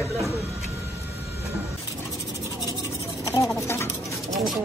哎，老板。嗯嗯。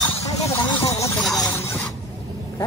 开这个单子，我来开。啥？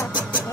Yeah.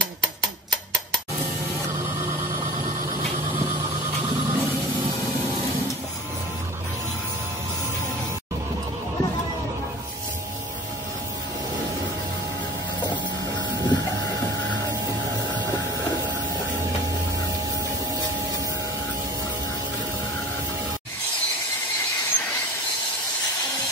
哎。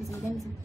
Presiden.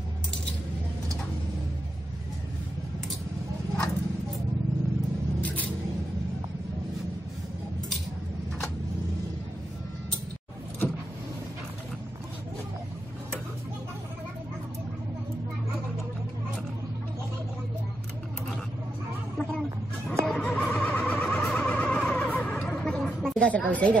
Chúng ta sẽ còn sấy được.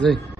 Gì?